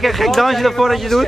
Lekker gek dansje ervoor dat je doet.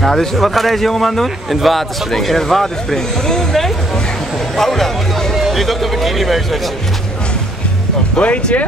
Nou, dus wat gaat deze jongeman doen? In het water springen. In het water springen. Paula, die heeft ook de bikini mee, zegt ze. Hoe heet je?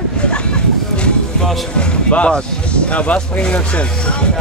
Bas. Nou, Bas springt nog zin.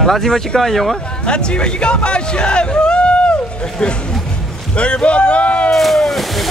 Laat zien wat je kan, jongen. Laat zien wat je kan, meisje! Lekker Bas!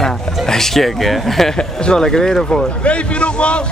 Ja, Hij is gek, hè? dat is wel lekker weer ervoor. Leef je nog, Bas?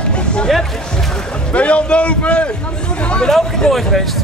Ben je al boven? Ik ben ook mooi geweest.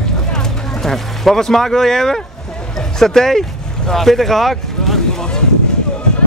Wat voor smaak wil je hebben? Saté? Pittig gehakt?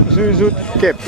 Zuur zoet kip.